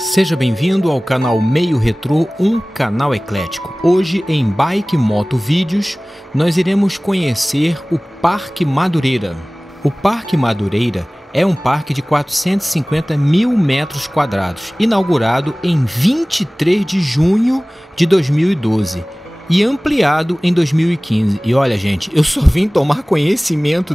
Seja bem-vindo ao canal Meio Retrô, um canal eclético. Hoje em Bike Moto Vídeos, nós iremos conhecer o Parque Madureira. O Parque Madureira é um parque de 450 mil metros quadrados, inaugurado em 23 de junho de 2012 e ampliado em 2015. E olha, gente, eu só vim tomar conhecimento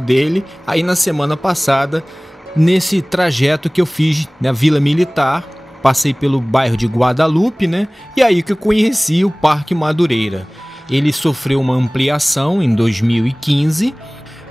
dele aí na semana passada, nesse trajeto que eu fiz na Vila Militar passei pelo bairro de Guadalupe, né? E aí que eu conheci o Parque Madureira. Ele sofreu uma ampliação em 2015.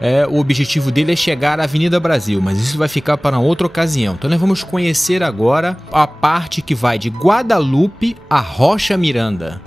É, o objetivo dele é chegar à Avenida Brasil, mas isso vai ficar para outra ocasião. Então nós vamos conhecer agora a parte que vai de Guadalupe a Rocha Miranda.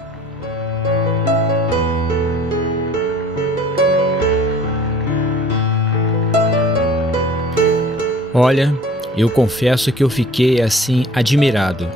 Olha, eu confesso que eu fiquei assim admirado,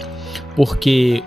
porque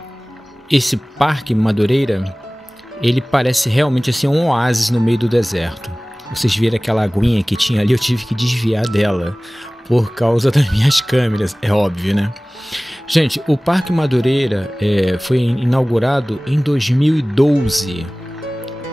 esse parque Madureira, ele parece realmente assim um oásis no meio do deserto. Vocês viram aquela aguinha que tinha ali, eu tive que desviar dela por causa das minhas câmeras, é óbvio, né? Gente, o Parque Madureira é, foi inaugurado em 2012.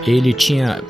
Ele tinha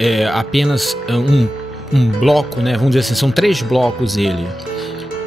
é, apenas um, um bloco, né? Vamos dizer assim, são três blocos ele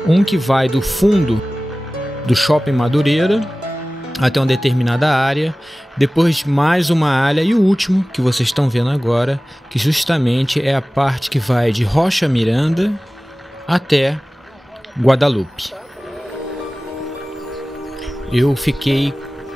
um que vai do fundo do shopping Madureira até uma determinada área, depois mais uma área e o último que vocês estão vendo agora, que justamente é a parte que vai de Rocha Miranda até Guadalupe. Eu fiquei,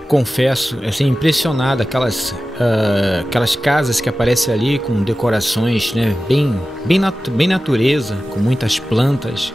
confesso, assim, impressionado aquelas, uh, aquelas casas que aparecem ali com decorações, né, bem, bem, nat bem natureza, com muitas plantas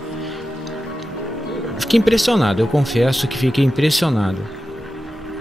Fiquei impressionado, eu confesso que fiquei impressionado.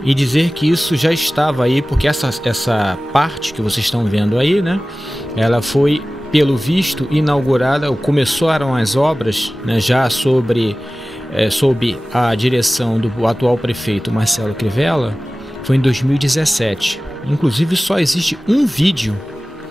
E dizer que isso já estava aí, porque essa, essa parte que vocês estão vendo aí, né? Ela foi, pelo visto, inaugurada, começaram as obras né, já sobre, é, sob a direção do atual prefeito Marcelo Crivella, foi em 2017. Inclusive só existe um vídeo,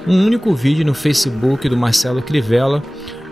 um único vídeo no Facebook do Marcelo Crivella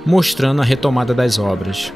mostrando a retomada das obras.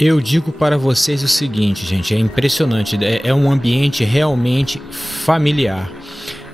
Eu digo para vocês o seguinte, gente, é impressionante, é, é um ambiente realmente familiar.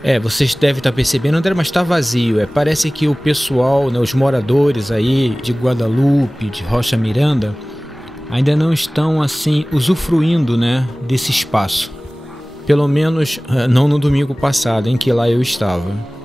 É, vocês devem estar percebendo, André, mas está vazio. É, parece que o pessoal, né, os moradores aí de Guadalupe, de Rocha Miranda, ainda não estão assim usufruindo, né, desse espaço. Pelo menos eh, não no domingo passado, em que lá eu estava.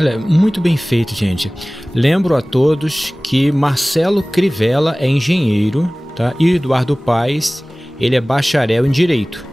Olha, muito bem feito, gente. Lembro a todos que Marcelo Crivella é engenheiro, tá? E Eduardo Paes, ele é bacharel em direito.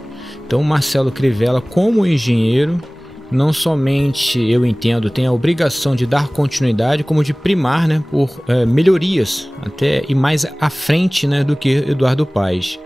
Então, Marcelo Crivella, como engenheiro, não somente eu entendo tem a obrigação de dar continuidade, como de primar, né, por é, melhorias até e mais à frente, né, do que Eduardo Paes.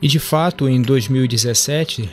E de fato, em 2017,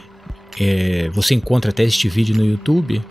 é, você encontra até este vídeo no YouTube,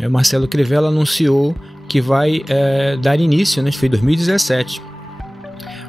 é, Marcelo Crivella anunciou que vai é, dar início, né, foi em 2017,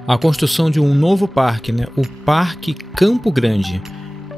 a construção de um novo parque, né, o Parque Campo Grande.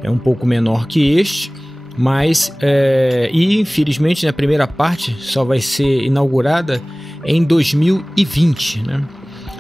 É um pouco menor que este, mas é, e infelizmente né, primeira parte só vai ser inaugurada em 2020, né?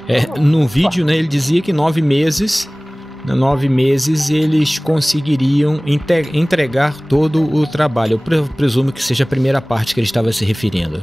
É, no vídeo, né, ele dizia que nove meses nove meses eles conseguiriam entregar todo o trabalho. Eu presumo que seja a primeira parte que ele estava se referindo.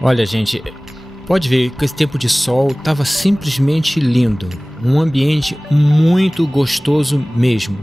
Olha, gente, pode ver que esse tempo de sol estava simplesmente lindo, um ambiente muito gostoso mesmo.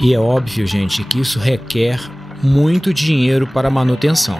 E é óbvio, gente, que isso requer muito dinheiro para manutenção.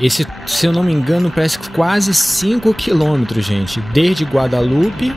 Esse, se eu não me engano, parece quase 5 quilômetros, gente, desde Guadalupe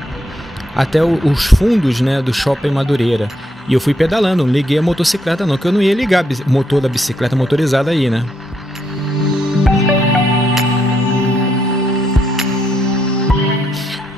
até os fundos, né, do Shopping Madureira. E eu fui pedalando, não liguei a motocicleta não, que eu não ia ligar o motor da bicicleta motorizada aí, né?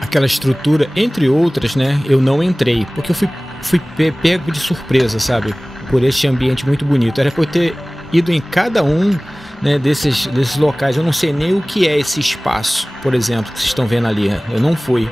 Aquela estrutura, entre outras, né, eu não entrei, porque eu fui, fui pego de surpresa, sabe? Por este ambiente muito bonito. Era eu ter ido em cada um né, desses, desses locais. Eu não sei nem o que é esse espaço, por exemplo, que vocês estão vendo ali. Eu não fui.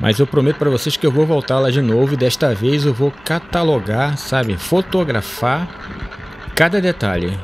Mas eu prometo para vocês que eu vou voltar lá de novo e desta vez eu vou catalogar, sabe, fotografar cada detalhe.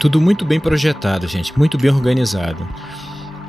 Tudo muito bem projetado, gente, muito bem organizado.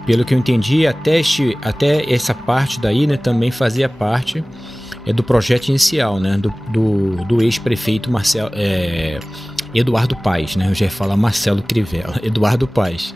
Pelo que eu entendi, até, este, até essa parte daí né, também fazia parte é, do projeto inicial, né, do, do, do ex-prefeito Marcelo, é, Eduardo Paes. Né, eu já ia falar Marcelo Crivella, Eduardo Paes.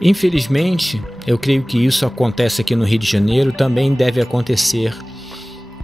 Infelizmente, eu creio que isso acontece aqui no Rio de Janeiro, também deve acontecer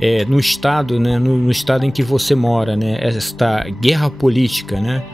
é, no estado, né, no, no, estado em que você mora, né, esta guerra política, né,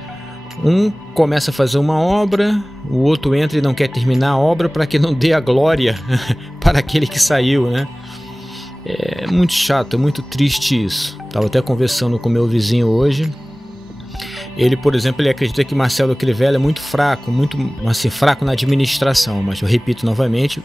um começa a fazer uma obra, o outro entra e não quer terminar a obra para que não dê a glória para aquele que saiu, né? É muito chato, é muito triste isso. Tava até conversando com meu vizinho hoje. Ele, por exemplo, ele acredita que Marcelo Crivella é muito fraco, muito assim fraco na administração, mas eu repito novamente,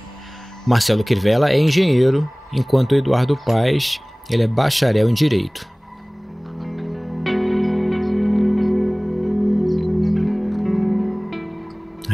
Marcelo Crivella é engenheiro, enquanto Eduardo Paes, ele é bacharel em direito.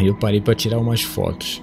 Eu parei para tirar umas fotos.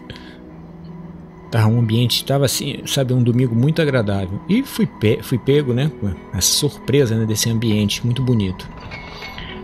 Tava um ambiente, tava assim, sabe, um domingo muito agradável. E fui, pe fui pego, né, com a surpresa né, desse ambiente muito bonito.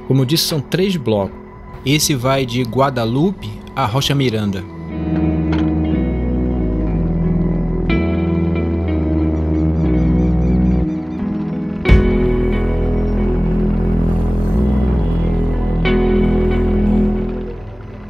Como eu disse, são três blocos. Esse vai de Guadalupe a Rocha Miranda.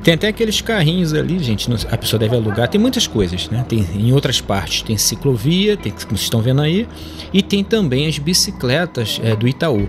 Tem até aqueles carrinhos ali, gente, a pessoa deve alugar. Tem muitas coisas, né? Tem em outras partes, tem ciclovia, tem, como vocês estão vendo aí, e tem também as bicicletas é, do Itaú.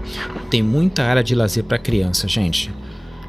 Tem muita área de lazer para criança, gente.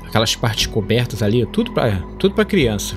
Aquelas partes cobertas ali, tudo para tudo para criança.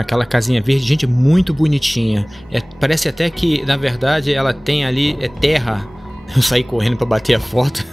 Aquela casinha verde, gente, muito bonitinha. É, parece até que, na verdade, ela tem ali é terra. Eu saí correndo para bater a foto.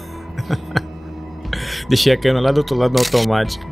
Deixei a câmera lá do outro lado no automático.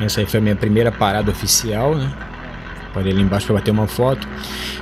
Essa aí foi a minha primeira parada oficial, né? Parei ali embaixo para bater uma foto.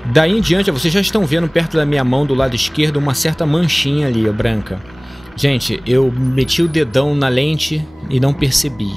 Daí em diante, vocês já estão vendo perto da minha mão do lado esquerdo uma certa manchinha ali, branca. Gente, eu meti o dedão na lente e não percebi.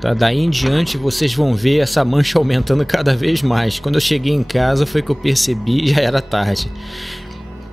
Tá? Daí em diante vocês vão ver essa mancha aumentando cada vez mais. Quando eu cheguei em casa foi que eu percebi já era tarde.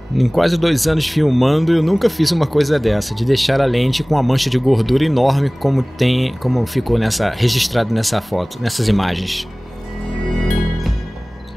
Em quase dois anos filmando, eu nunca fiz uma coisa dessa, de deixar a lente com uma mancha de gordura enorme como tem, como ficou nessa registrado nessa foto, nessas imagens.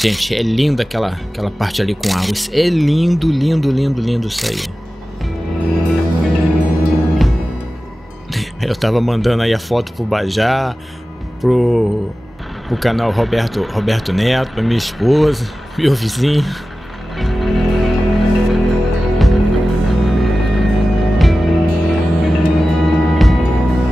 Gente, é linda aquela, aquela parte ali com água. É lindo, lindo, lindo, lindo isso aí. Eu tava mandando aí a foto pro Bajá, pro, pro canal Roberto, Roberto Neto, pra minha esposa, meu vizinho.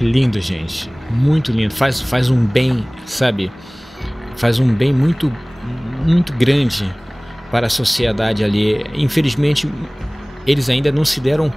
É lindo, gente. Muito lindo. Faz, faz um bem, sabe? Faz um bem muito, muito grande para a sociedade ali. Infelizmente, eles ainda não se deram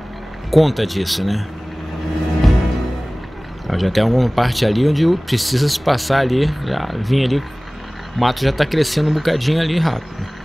conta disso, né? Já tem alguma parte ali onde precisa se passar ali. Já vim ali. O mato já está crescendo um bocadinho ali rápido.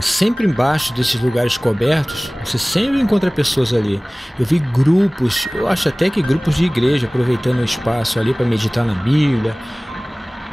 sempre embaixo desses lugares cobertos, você sempre encontra pessoas ali. Eu vi grupos, eu acho até que grupos de igreja aproveitando o espaço ali para meditar na Bíblia.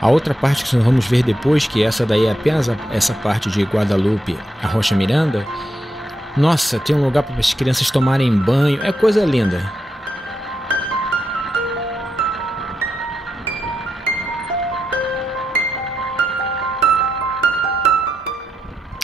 A outra parte que nós vamos ver depois, que essa daí é apenas essa parte de Guadalupe, a Rocha Miranda, nossa, tem um lugar para as crianças tomarem banho. É coisa linda.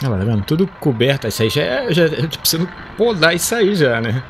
Olha lá, tá vendo? Tudo coberto. Isso aí já é. Já, eu tô precisando podar isso aí já, né?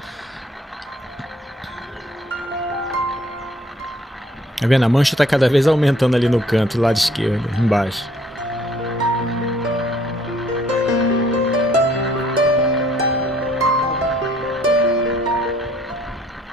Tá vendo? A mancha tá cada vez aumentando ali no canto, lado esquerdo, embaixo.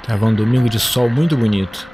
Tava um domingo de sol muito bonito.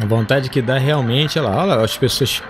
A vontade que dá realmente, olha lá, olha lá as pessoas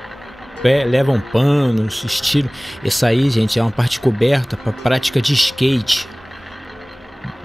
levam panos, estiram. Essa aí, gente, é uma parte coberta para prática de skate.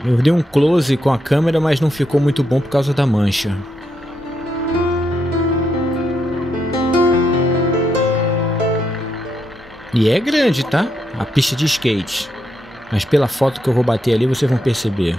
Eu dei um close com a câmera, mas não ficou muito bom por causa da mancha. E é grande, tá? A pista de skate. Mas pela foto que eu vou bater ali, vocês vão perceber.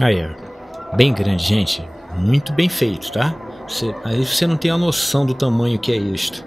Aí, ó. Bem grande, gente. Muito bem feito, tá? Você, aí você não tem a noção do tamanho que é isto.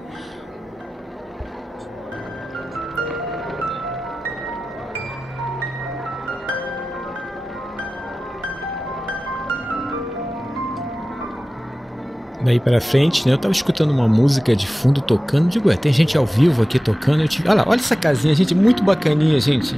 Daí para frente, né? Eu tava escutando uma música de fundo tocando. Digo, ué, tem gente ao vivo aqui tocando. Eu tive... Olha lá, olha essa casinha, gente, muito bacaninha, gente.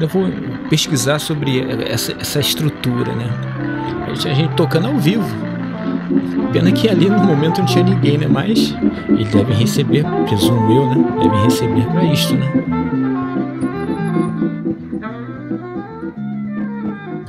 Eu vou pesquisar sobre essa, essa estrutura, né? A gente, a gente tocando ao vivo. Pena que ali no momento não tinha ninguém, né? Mas eles devem receber, presumo eu, né? Devem receber para isto, né?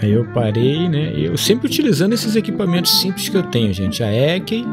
Aí eu parei, né? Eu sempre utilizando esses equipamentos simples que eu tenho, gente. A Ekey,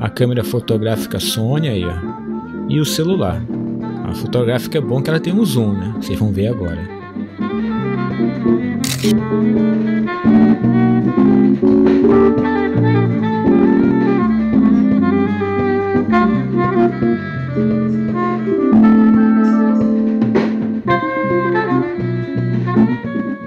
a câmera fotográfica Sony aí, ó, e o celular. A fotográfica é bom que ela tem um zoom, né? Vocês vão ver agora.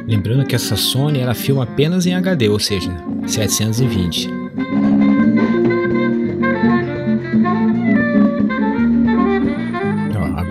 Lembrando que essa Sony ela filma apenas em HD, ou seja, 720.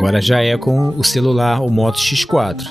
Agora já é com o celular, o Moto X4.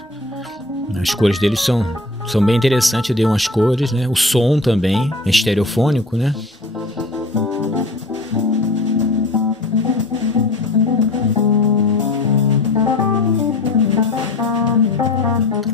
As cores deles são, são bem interessantes, eu umas cores, né? O som também é estereofônico, né?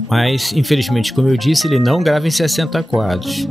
Mas, infelizmente, como eu disse, ele não grava em 60 quadros.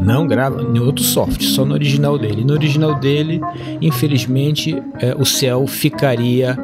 Não grava em outro software, só no original dele. No original dele, infelizmente, é, o céu ficaria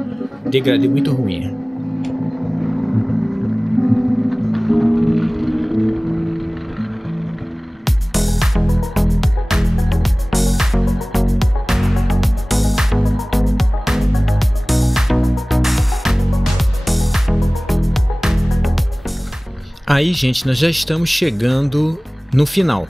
degradê muito ruim. Aí, gente, nós já estamos chegando no final.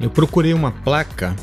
Eu procurei uma placa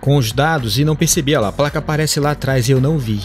com os dados e não percebi. Olha lá, a placa aparece lá atrás e eu não vi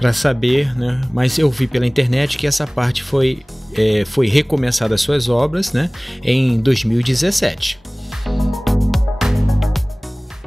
para saber, né? Mas eu vi pela internet que essa parte foi é, foi recomeçada as suas obras, né? Em 2017.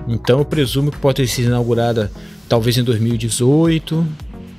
Então eu presumo que pode ter sido inaugurada talvez em 2018.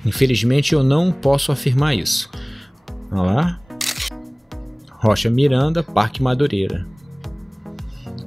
Infelizmente eu não posso afirmar isso. Olha lá. Rocha Miranda, Parque Madureira.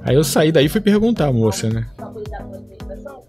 Aí eu saí daí e fui perguntar à moça, né?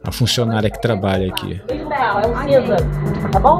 A funcionária que trabalha aqui. É tá bom?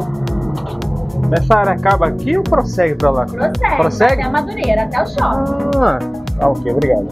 Essa área acaba aqui ou prossegue pra lá? Prossegue, prossegue? até a Madureira, até o shopping. Ah, ah, ok, obrigado.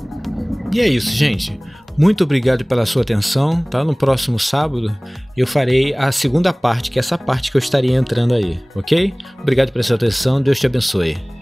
E é isso, gente. Muito obrigado pela sua atenção, tá? No próximo sábado eu farei a segunda parte, que é essa parte que eu estaria entrando aí, ok? Obrigado pela sua atenção, Deus te abençoe.